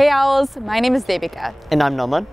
Hey Owls, my name is Devika. And I'm Naman.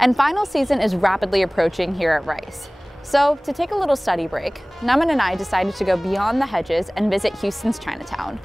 And final season is rapidly approaching here at Rice. So to take a little study break, Naman and I decided to go beyond the hedges and visit Houston's Chinatown.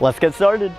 Let's get started.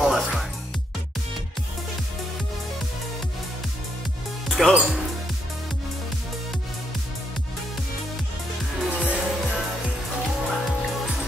Oh, that's fine. Let's go.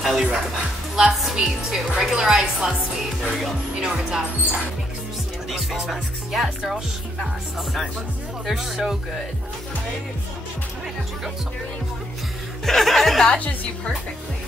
Highly recommend. Less sweet too. Regular ice, less sweet. There we go. You know where it's at. Are these face masks? Yes, they're all sheet masks. Oh, nice. They're so good. Did you get something? it kind of matches you perfectly.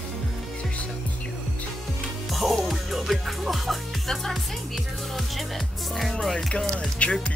Oh, the Crocs. That's what I'm saying. These are little Jibbitz. They're Oh my like god, trippy.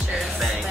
cheers. Bang.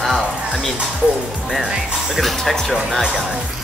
Wow, I mean, oh man, look at the texture on that guy.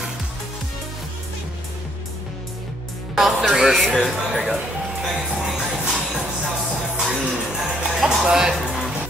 All three. Reverse. There you go. Mm. That's good.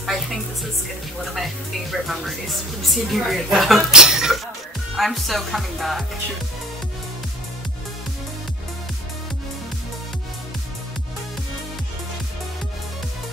I think this is gonna be one of my favorite memories from senior year though. I'm so coming back.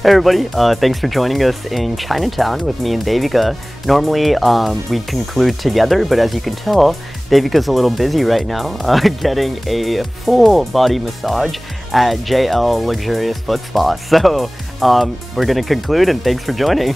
Hey everybody, uh, thanks for joining us in Chinatown with me and Devika. Normally um, we conclude together, but as you can tell, Devika's a little busy right now uh, getting a full body massage at JL Luxurious Foot Spa. So um, we're gonna conclude and thanks for joining.